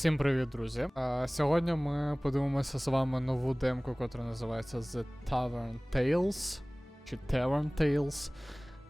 Всім привіт, друзі. А, сьогодні ми подивимося з вами нову демку, яка називається The Tavern Tales. Чи Tavern Tales.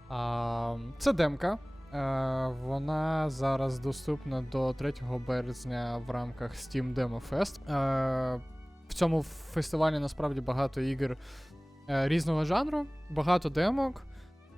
А, це демка. А, вона зараз доступна до 3 березня в рамках Steam Demo Fest. А, в цьому фестивалі насправді багато ігор е, різного жанру, багато демок.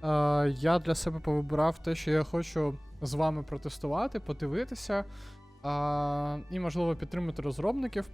Е, я для себе повибирав те, що я хочу з вами протестувати, подивитися а, і, можливо, підтримати розробників.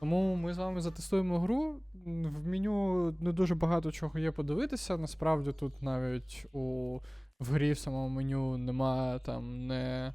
Тому ми з вами затестуємо гру. В меню не дуже багато чого є подивитися. Насправді тут навіть у в грі в самому меню немає там не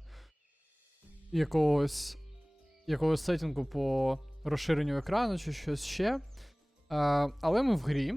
якогось, якогось сеттингу по розширенню екрану чи щось ще. А, але ми в грі.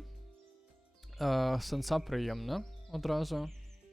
А, сенса приємна одразу.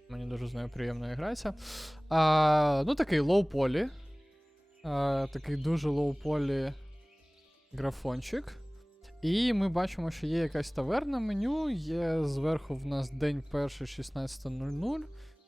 Мені дуже з нею приємно грається. А, ну, такий лоу-полі. А, такий дуже лоу-полі графончик. І ми бачимо, що є якась таверна меню, є зверху в нас день перший 16.00.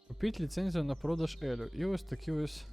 Купіть ліцензію на продаж Елю. І ось такі ось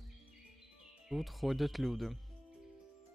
тут ходять люди.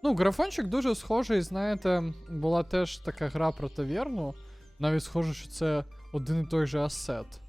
Ну, графончик дуже схожий, знаєте, була теж така гра про таверну. Навіть схоже, що це один і той же асет.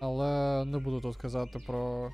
Але не буду тут казати про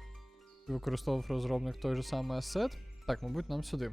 використовував розробник той же самий асет. Так, мабуть, нам сюди.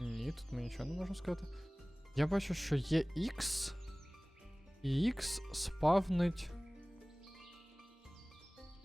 Ні, тут ми нічого не можемо сказати. Я бачу, що є X. І X спавнить.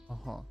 Ага.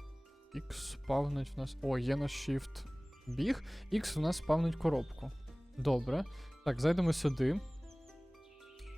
X спавнить в нас. О, є наш shift біг. X у нас спавнить коробку. Добре. Так, зайдемо сюди.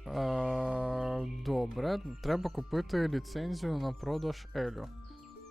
А, добре. Треба купити ліцензію на продаж Елю.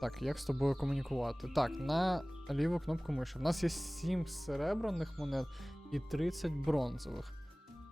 Так, як з тобою комунікувати? Так, на ліву кнопку миші. У нас є 7 серебряних монет і 30 бронзових.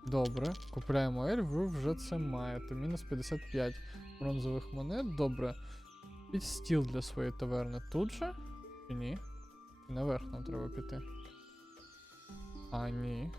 Добре, купляємо Ель, ви вже це маєте. Мінус 55 бронзових монет. Добре. Під стіл для своєї таверни тут же? Чи ні? Наверх нам треба піти. А, ні.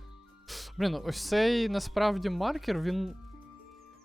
Блін, ось цей насправді маркер, він.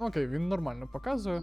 Окей, він нормально показує.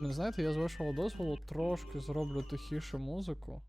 Блін, знаєте, я з вашого дозволу трошки зроблю тихіше музику.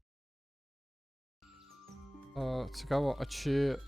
Е, цікаво, а чи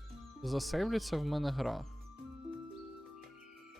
засейвлється в мене гра?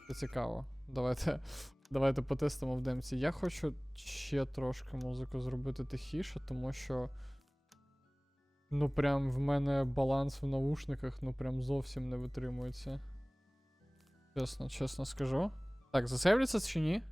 Це цікаво. Давайте, давайте потестимо в демці. Я хочу ще трошки музику зробити тихіше, тому що. Ну, прям в мене баланс в наушниках, ну прям зовсім не витримується. Чесно, чесно скажу. Так, засейвлиться чи ні?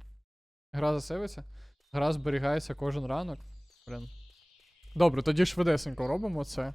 Гра засейвиться? Гра зберігається кожен ранок. Блін. Добре, тоді швидесенько робимо це.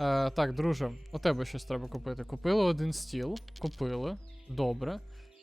Е, так, друже, у тебе щось треба купити. Купили один стіл. Купили. Добре.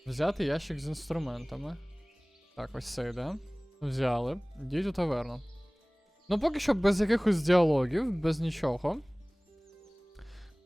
Взяти ящик з інструментами. Так, ось цей, да? Взяли. Йдіть у таверну. Ну, поки що без якихось діалогів, без нічого.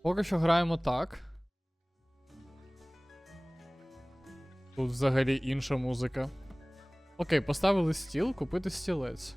Поки що граємо так. Тут взагалі інша музика. Окей, поставили стіл, купити стілець.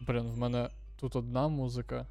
Блін, в мене тут одна музика.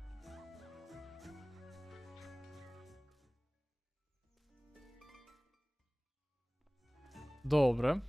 Добре.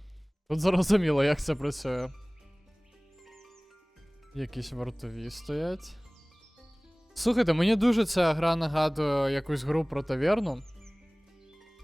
Тут зрозуміло, як це працює. Якісь вартові стоять. Слухайте, мені дуже ця гра нагадує якусь гру про таверну.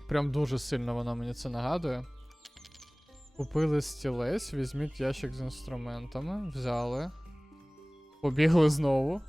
Прям дуже сильно вона мені це нагадує. Купили стілець, візьміть ящик з інструментами, взяли. Побігли знову.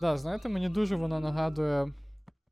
Да, знаєте, мені дуже вона нагадує.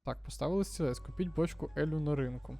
Так, поставили стілець, купіть бочку Елю на ринку.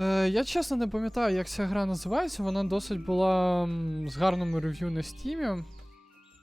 Е, я чесно не пам'ятаю, як ця гра називається. Вона досить була з гарними рев'ю на стімі.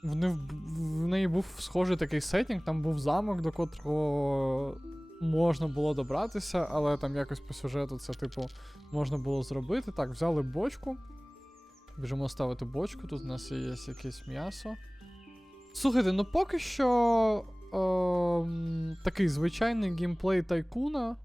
В, не, в неї був схожий такий сеттінг, там був замок, до котрого можна було добратися, але там якось по сюжету це, типу, можна було зробити. Так, взяли бочку. Біжимо ставити бочку, тут у нас є якесь м'ясо. Слухайте, ну поки що. ем, такий звичайний геймплей тайкуна.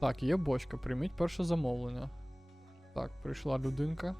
Так, є бочка, прийміть перше замовлення. Так, прийшла людинка.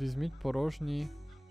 Візьміть порожній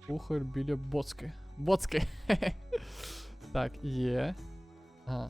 кухар біля боцки. Боцки! Так, є. Ага.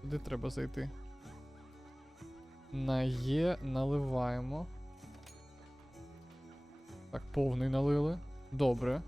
Куди треба зайти? На Є наливаємо. Так, повний налили. Добре.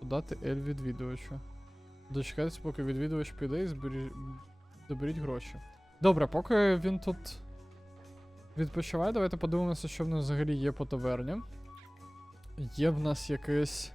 Подати L відвідувачу. Дочекайтесь, поки відвідувач піде і збері... заберіть гроші. Добре, поки він тут відпочиває, давайте подивимося, що в нас взагалі є по таверні. Є в нас якесь.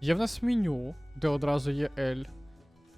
Є в нас меню, де одразу є L.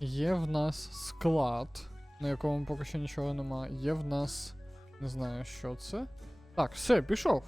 Є в нас склад, на якому поки що нічого нема. Є в нас. Не знаю, що це. Так, все, пішов.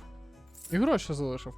І гроші залишив.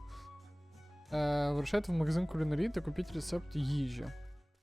Е, вирушайте в магазин кулінарії та купіть рецепт їжі.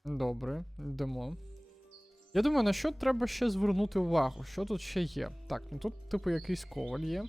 Добре, йдемо. Я думаю, на що треба ще звернути увагу? Що тут ще є? Так, ну тут, типу, якийсь коваль є.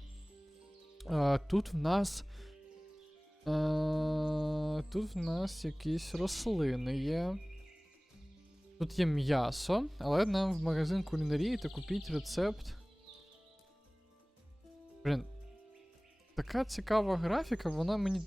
Е, тут в нас. Е, тут в нас якісь рослини є. Тут є м'ясо, але нам в магазин кулінарії та купіть рецепт. Блін. Така цікава графіка, вона мені.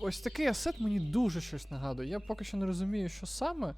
Ось такий асет мені дуже щось нагадує. Я поки що не розумію, що саме.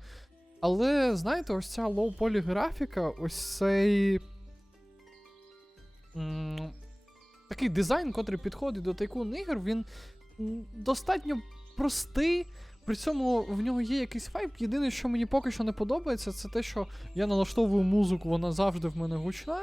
Але, знаєте, ось ця лоу-полі графіка, ось цей. м, Такий дизайн, котрий підходить до тайкун ігор, він достатньо простий. При цьому в нього є якийсь вайб. Єдине, що мені поки що не подобається, це те, що я налаштовую музику, вона завжди в мене гучна.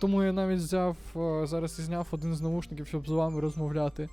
Тому я навіть взяв зараз і зняв один з наушників, щоб з вами розмовляти.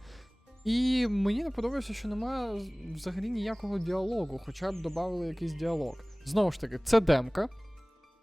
І мені не подобається, що немає взагалі ніякого діалогу, хоча б додали якийсь діалог. Знову ж таки, це демка.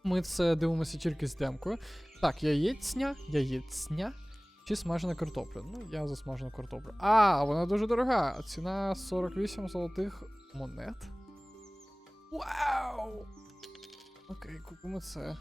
Ми це дивимося тільки з демкою. Так, яєцня, яєцня. Чи смажена картопля? Ну, я за смажену картоплю. А, вона дуже дорога. Ціна 48 золотих монет. Вау! Окей, купимо це.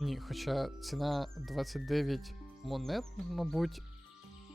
Ні, хоча ціна 29 монет, мабуть,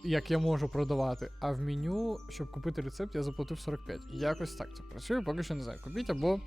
як я можу продавати. А в меню, щоб купити рецепт, я заплатив 45. Якось так це працює, поки що не знаю. Купіть або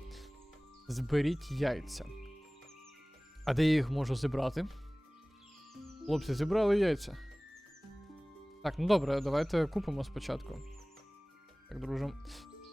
зберіть яйця. А де я їх можу зібрати? Хлопці, зібрали яйця. Так, ну добре, давайте купимо спочатку. Так, дружим.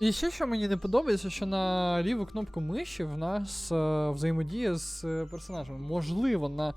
І ще що мені не подобається, що на ліву кнопку миші в нас е, взаємодія з е, персонажами. Можливо, на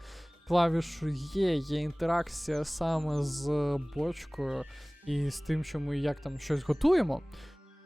клавішу є, є інтеракція саме з бочкою і з тим, що ми як там щось готуємо.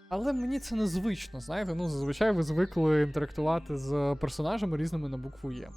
Але мені це незвично, знаєте, ну зазвичай ви звикли інтерактувати з персонажами різними на букву Є.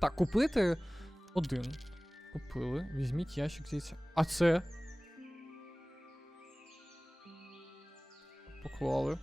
Так, купити один. Купили. Візьміть ящик яйця. А це. Поклали.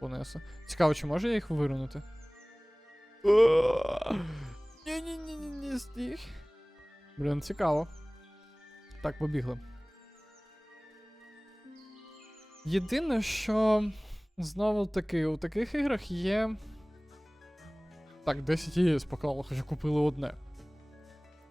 Понесе. Цікаво, чи може я їх вирунути? Ні-ні-ні-ні, стій. Блін, цікаво. Так, побігли. Єдине, що знову таки, у таких іграх є. Так, 10 яєць поклало, хоча купили одне.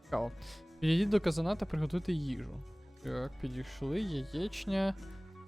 Цікаво. Підійдіть до казана та приготуйте їжу. Так, підійшли, яєчня.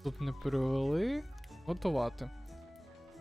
Тут не перевели. Готувати.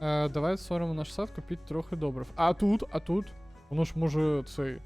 Е, давай створимо наш сад, купіть трохи добрив. А тут, а тут. Воно ж може цей.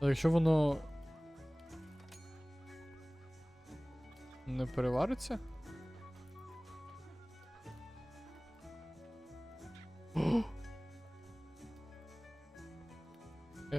А якщо воно. Не перевариться?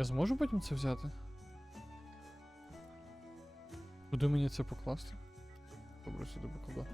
Я зможу потім це взяти? Куди мені це покласти? Добре, сюди покладу.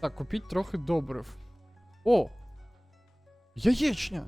Так, купіть трохи добрив. О! Яєчня!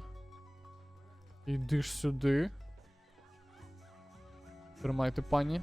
Іди ж сюди. Тримайте, пані.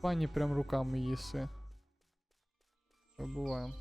Пані прям руками їси. Забуваємо.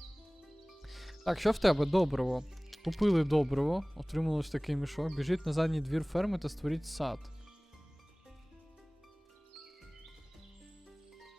Так, що в тебе? Добриво. Купили добриво, отримали ось такий мішок. Біжіть на задній двір ферми та створіть сад.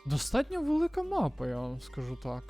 Достатньо велика мапа, я вам скажу так.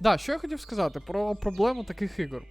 Да, що я хотів сказати про проблему таких ігор.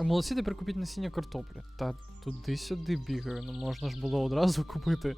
Молодці, тепер купіть насіння картоплі. Та туди-сюди бігаю, ну можна ж було одразу купити.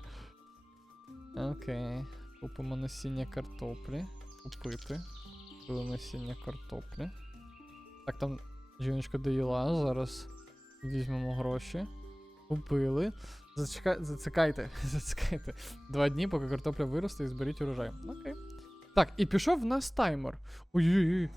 Окей. Купимо насіння картоплі. Купити. Купили насіння картоплі. Так, там жіночка доїла, зараз візьмемо гроші. Купили. Зачекай, зацікайте, зацікайте. Два дні, поки картопля виросте і зберіть урожай. Окей. Так, і пішов в нас таймер. Ой-ой-ой.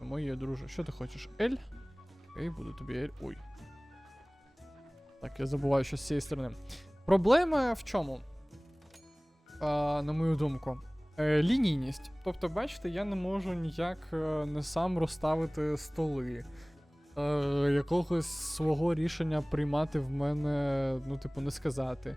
Моє друже, що ти хочеш? Ель? Окей, буду тобі ель. Ой. Так, я забуваю, що з цієї сторони. Проблема в чому? А, на мою думку. Е, лінійність. Тобто, бачите, я не можу ніяк е, не сам розставити столи. Е, якогось свого рішення приймати в мене, ну, типу, не сказати.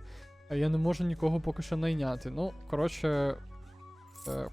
Я не можу нікого поки що найняти. Ну, коротше,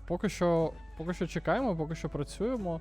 поки що, поки що чекаємо, поки що працюємо,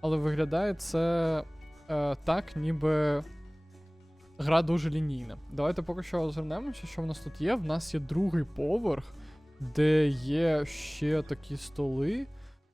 але виглядає це так, ніби гра дуже лінійна. Давайте поки що озирнемося, що в нас тут є. В нас є другий поверх, де є ще такі столи,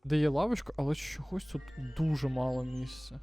де є лавочка, але чогось тут дуже мало місця.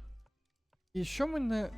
І що мене.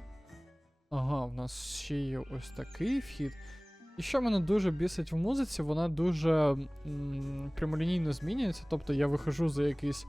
Ага, в нас ще є ось такий вхід. І що мене дуже бісить в музиці, вона дуже м, прямолінійно змінюється. Тобто я виходжу за якийсь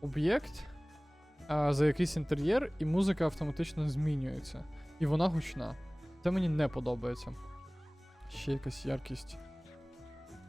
об'єкт, за якийсь інтер'єр, і музика автоматично змінюється. І вона гучна. Це мені не подобається. Ще якась яркість.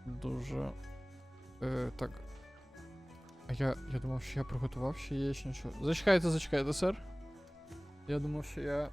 Дуже. Е, так. А я, я думав, що я приготував ще яєчню. Зачекайте, зачекайте, сер. Я думав, що я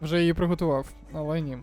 вже її приготував, але ні.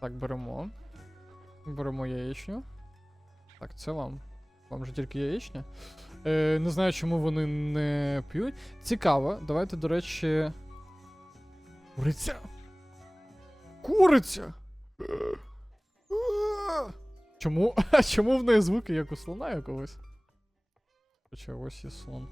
Так, беремо. Беремо яєчню. Так, це вам. Вам же тільки яєчня. Е, не знаю, чому вони не п'ють. Цікаво. Давайте, до речі. Куриця! Куриця! Чому? Чому в неї звуки як у слона якогось? Хоча ось є слон.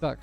Так.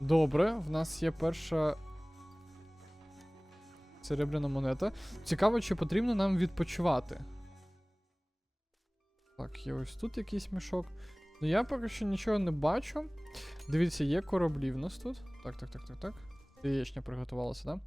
Добре, в нас є перша. Серебряна монета. Цікаво, чи потрібно нам відпочивати. Так, є ось тут якийсь мішок. Ну я поки що нічого не бачу. Дивіться, є кораблі в нас тут. Так, так, так, так, так. Яєчня приготувалася, так?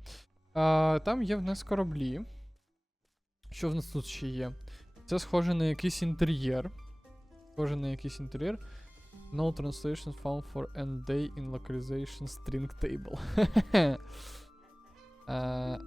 А, там є в нас кораблі. Що в нас тут ще є? Це схоже на якийсь інтер'єр. Схоже на якийсь інтер'єр. No translation found for end day in localization string table. Е,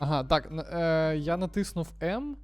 Ага, так. е, Я натиснув M,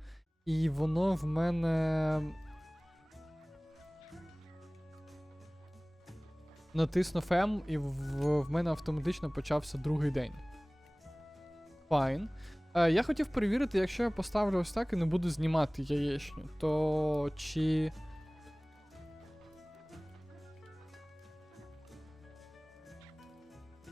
і воно в мене. Натиснув M, і в, мене автоматично почався другий день. Файн. Е, я хотів перевірити, якщо я поставлю ось так і не буду знімати яєчню, то чи.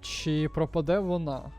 Чи пропаде вона?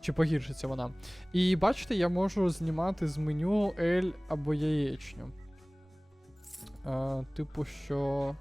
Чи погіршиться вона? І бачите, я можу знімати з меню L або яєчню. Е, типу, що.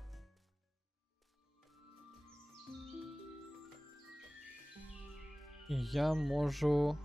Я можу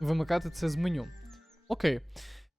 вимикати це з меню. Окей.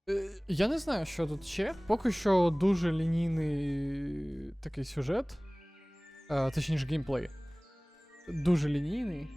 Е, Я не знаю, що тут ще. Поки що дуже лінійний такий сюжет. Е, точніше, геймплей. Дуже лінійний.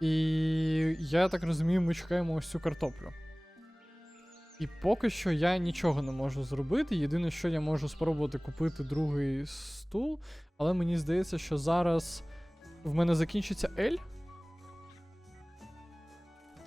І я так розумію, ми чекаємо ось цю картоплю. І поки що я нічого не можу зробити. Єдине, що я можу спробувати купити другий стул, але мені здається, що зараз в мене закінчиться L.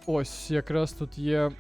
Ось, якраз тут є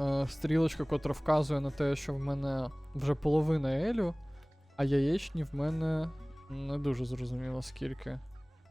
е, стрілочка, котра вказує на те, що в мене вже половина Елю, а яєчні в мене не дуже зрозуміло скільки.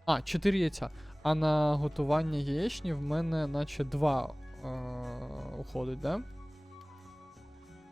А, 4 яйця. А на готування яєчні в мене наче 2 е, уходить, да?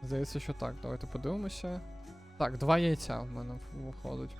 Здається, що так. Давайте подивимося. Так, 2 яйця в мене виходить.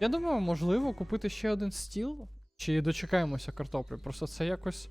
Я думаю, можливо, купити ще один стіл. Чи дочекаємося картоплі. Просто це якось.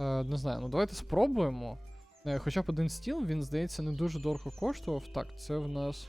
Е, не знаю, ну давайте спробуємо. Е, хоча б один стіл, він, здається, не дуже дорого коштував. Так, це в нас.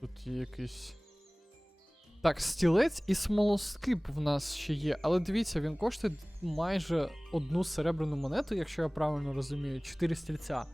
Тут є якийсь. Так, стілець і смолоскип в нас ще є. Але дивіться, він коштує майже одну серебряну монету, якщо я правильно розумію, 4 стільця.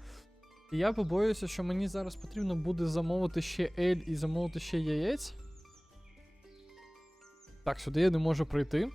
І я побоююся, що мені зараз потрібно буде замовити ще ель і замовити ще яєць. Так, сюди я не можу пройти.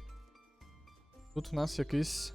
Тут в нас якийсь.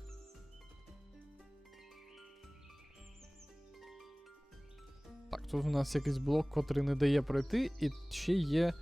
Так, тут в нас якийсь блок, котрий не дає пройти, і ще є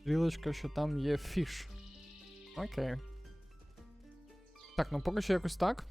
стрілочка, що там є фіш. Окей. Так, ну поки що якось так.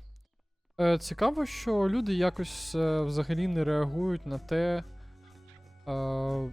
Е, цікаво, що люди якось е, взагалі не реагують на те. Е,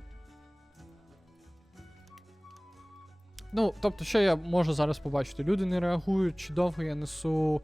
Ну, тобто, що я можу зараз побачити? Люди не реагують, чи довго я несу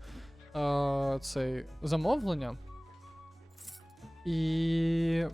е, цей замовлення. І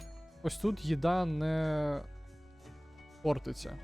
ось тут їда не портиться.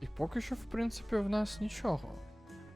І поки що, в принципі, в нас нічого.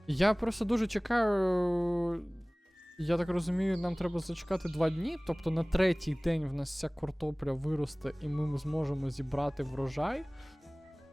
Я просто дуже чекаю. Я так розумію, нам треба зачекати два дні. Тобто на третій день в нас ця картопля виросте, і ми зможемо зібрати врожай.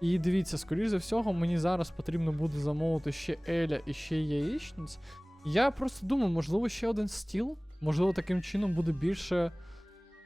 І дивіться, скоріш за всього, мені зараз потрібно буде замовити ще Еля і ще яєчниць. Я просто думаю, можливо, ще один стіл. Можливо, таким чином буде більше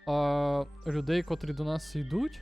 а, людей, котрі до нас йдуть.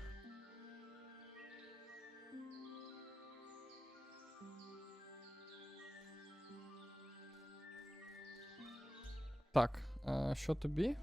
Так, а, що тобі?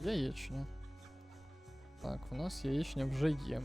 Яєчня. Так, у нас яєчня вже є.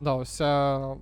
Да, ось ця.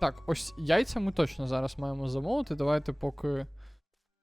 Так, ось яйця ми точно зараз маємо замовити. Давайте, поки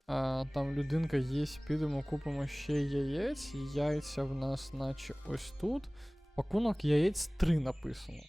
а, там людинка є, підемо, купимо ще яєць. Яйця в нас, наче ось тут. Пакунок яєць 3 написано.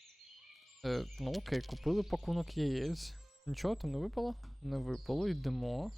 Е, ну окей, купили пакунок яєць. Нічого там не випало? Не випало, йдемо.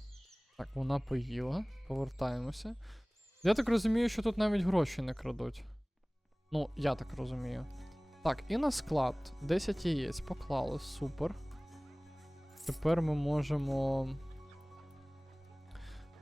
Так, вона поїла. Повертаємося. Я так розумію, що тут навіть гроші не крадуть. Ну, я так розумію. Так, і на склад 10 яєць поклали, супер. Тепер ми можемо.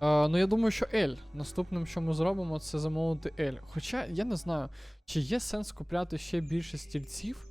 Е, ну, я думаю, що Ель. Наступним, що ми зробимо, це замовити Ель. Хоча я не знаю, чи є сенс купляти ще більше стільців,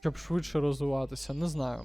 щоб швидше розвиватися, не знаю.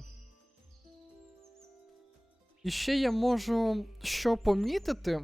І ще я можу що помітити.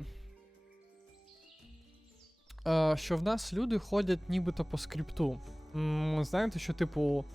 Е, що в нас люди ходять нібито по скрипту. Знаєте, що, типу.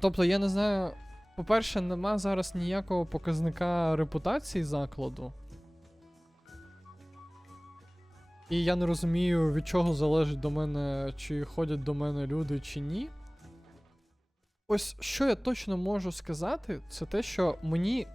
Тобто, я не знаю. По-перше, нема зараз ніякого показника репутації закладу. І я не розумію, від чого залежить до мене, чи ходять до мене люди, чи ні. Ось що я точно можу сказати, це те, що мені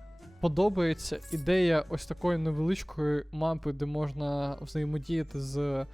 подобається ідея ось такої невеличкої мапи, де можна взаємодіяти з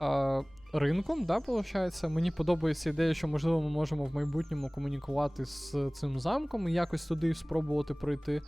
а, ринком, да, виходить. Мені подобається ідея, що можливо ми можемо в майбутньому комунікувати з цим замком і якось туди спробувати пройти.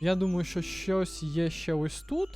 Я думаю, що щось є ще ось тут.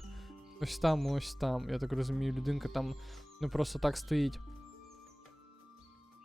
Ось там, ось там. Я так розумію, людинка там не просто так стоїть.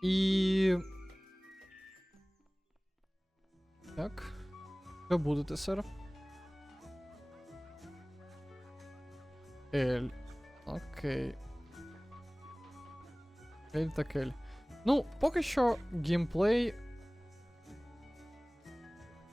І. Так. Що будете, сер? Ель. Окей. Ель так ель. Ну, поки що геймплей.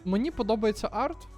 Мені подобається арт,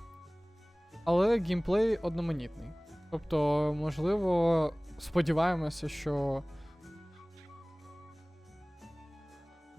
але геймплей одноманітний. Тобто, можливо, сподіваємося, що.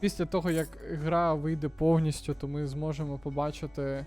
Після того, як гра вийде повністю, то ми зможемо побачити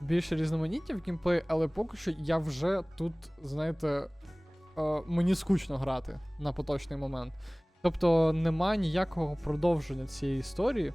більше різноманіття в геймплеї, але поки що я вже тут, знаєте, е, мені скучно грати на поточний момент. Тобто нема ніякого продовження цієї історії.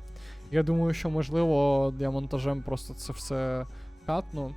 Я думаю, що можливо я монтажем просто це все катну.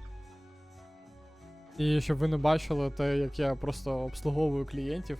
І щоб ви не бачили те, як я просто обслуговую клієнтів.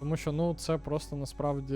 Тому що, ну, це просто насправді.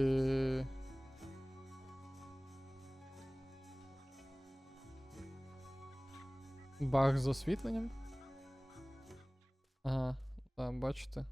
Баг з освітленням. Ага, так, бачите,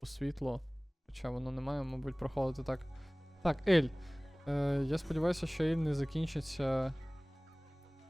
у світло. Хоча воно не має, мабуть, проходити так. Так, Ель. Е, я сподіваюся, що Ель не закінчиться.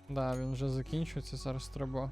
Да, він вже закінчується. Зараз треба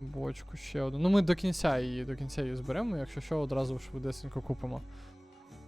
бочку ще одну. Ну, ми до кінця її, до кінця її зберемо, якщо що, одразу швидесенько купимо.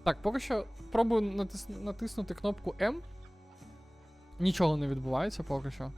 Так, поки що пробую натис... натиснути кнопку М. Нічого не відбувається поки що.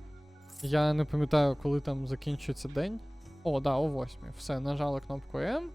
Я не пам'ятаю, коли там закінчується день. О, да, о 8. Все, нажали кнопку М.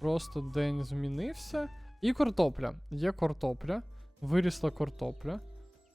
Просто день змінився. І картопля. Є картопля. Вирісла картопля.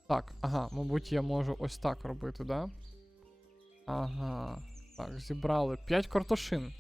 Так, ага, мабуть, я можу ось так робити, да? Ага. Так, зібрали 5 картошин.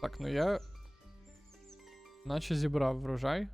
Так, ну я. Наче зібрав врожай.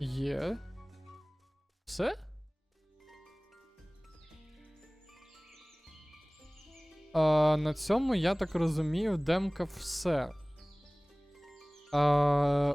Є. Все? А, на цьому, я так розумію, демка все. А,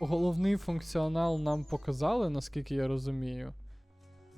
головний функціонал нам показали, наскільки я розумію.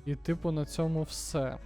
І, типу, на цьому все.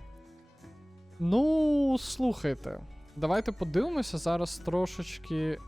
Ну, слухайте. Давайте подивимося зараз трошечки.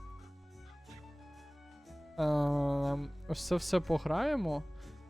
Е, ось це все пограємо.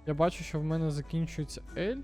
Я бачу, що в мене закінчується L.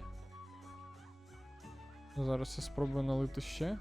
Зараз я спробую налити ще.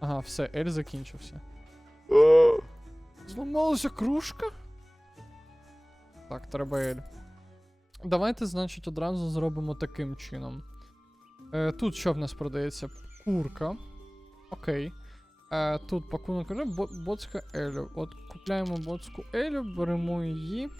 Ага, все, L закінчився. Зламалася кружка? Так, треба L. Давайте, значить, одразу зробимо таким чином. Е, тут що в нас продається? Курка. Окей. Е, тут пакунок бо, боцка Елю. От купляємо боцку Елю, беремо її.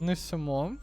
Несемо.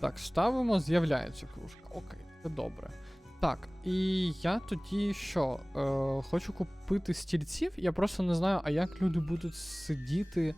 Так, ставимо, з'являється кружка. Окей, це добре. Так, і я тоді що? Е, хочу купити стільців. Я просто не знаю, а як люди будуть сидіти.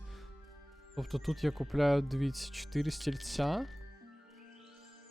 Тобто тут я купляю, дивіться, 4 стільця.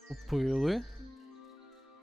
Купили.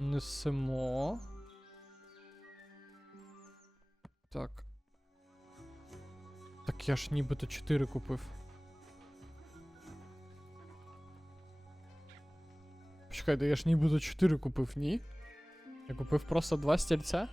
Несемо. Так. Так я ж нібито 4 купив. Почекай, да я ж нібито 4 купив, ні? Я купив просто 2 стільця.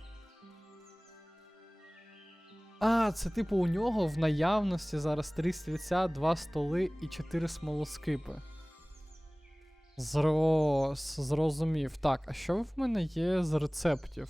А, це типу у нього в наявності зараз 3 стільця, 2 столи і 4 смолоскипи. Зрос, зрозумів. Так, а що в мене є з рецептів?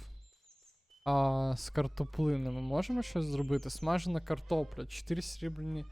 А, з картоплинами. Можемо щось зробити? Смажена картопля, 4 срібляні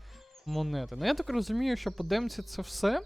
монети. Ну я так розумію, що по демці це все.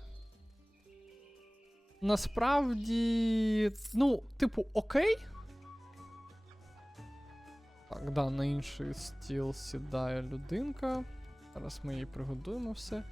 Насправді. Ну, типу, окей. Так, да, на інший стіл сідає людинка. Зараз ми її пригодуємо все.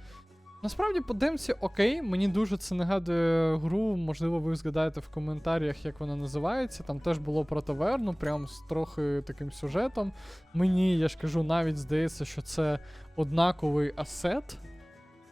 Насправді по демці окей, мені дуже це нагадує гру. Можливо, ви згадаєте в коментарях, як вона називається. Там теж було про таверну, прям з трохи таким сюжетом. Мені, я ж кажу, навіть здається, що це однаковий асет.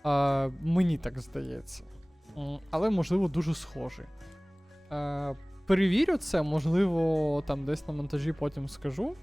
А, мені так здається. Але, можливо, дуже схожий. Е, перевірю це, можливо, там десь на монтажі потім скажу.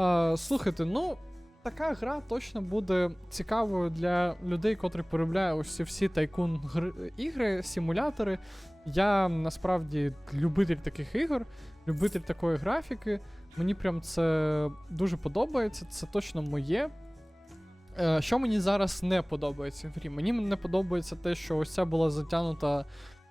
Е, слухайте, ну, така гра точно буде цікавою для людей, котрі полюбляють ось всі тайкун ігри, симулятори. Я насправді любитель таких ігор, любитель такої графіки. Мені прям це дуже подобається, це точно моє. Е, Що мені зараз не подобається в грі? Мені не подобається те, що ось ця була затягнута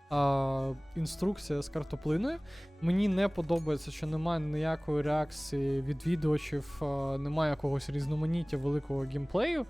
а, інструкція з картоплиною. Мені не подобається, що немає ніякої реакції відвідувачів, а, немає якогось різноманіття великого геймплею.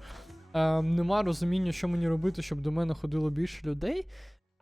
А, нема розуміння, що мені робити, щоб до мене ходило більше людей.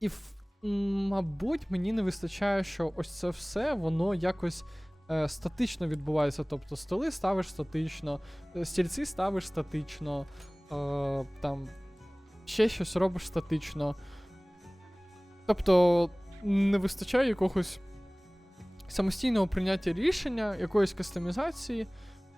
І, мабуть, мені не вистачає, що ось це все, воно якось. Е, Статично відбувається, тобто столи ставиш статично, е, стільці ставиш статично, е, там ще щось робиш статично. Тобто не вистачає якогось самостійного прийняття рішення, якоїсь кастомізації.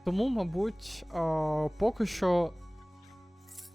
Тому, мабуть, поки що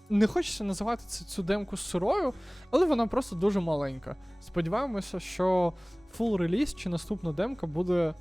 не хочеться називати цю демку сирою, але вона просто дуже маленька. Сподіваємося, що full реліз чи наступна демка буде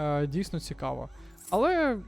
е, дійсно цікава. Але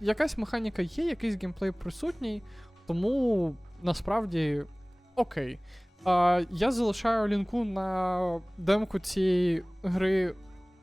якась механіка є, якийсь геймплей присутній, тому насправді окей. Я залишаю лінку на демку цієї гри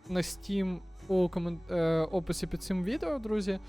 на Steam у комен... е, описі під цим відео, друзі.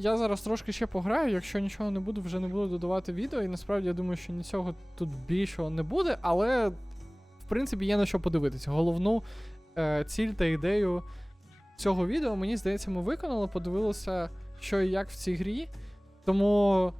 Я зараз трошки ще пограю, якщо нічого не буду, вже не буду додавати відео, і насправді я думаю, що нічого тут більшого не буде, але в принципі є на що подивитися. Головну ціль та ідею цього відео, мені здається, ми виконали, подивилися, що і як в цій грі. Тому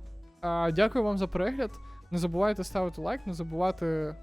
е, дякую вам за перегляд. Не забувайте ставити лайк, не забувайте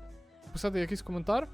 писати якийсь коментар.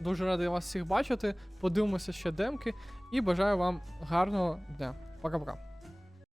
Дуже радий вас всіх бачити. Подивимося ще демки і бажаю вам гарного дня. Пока-пока.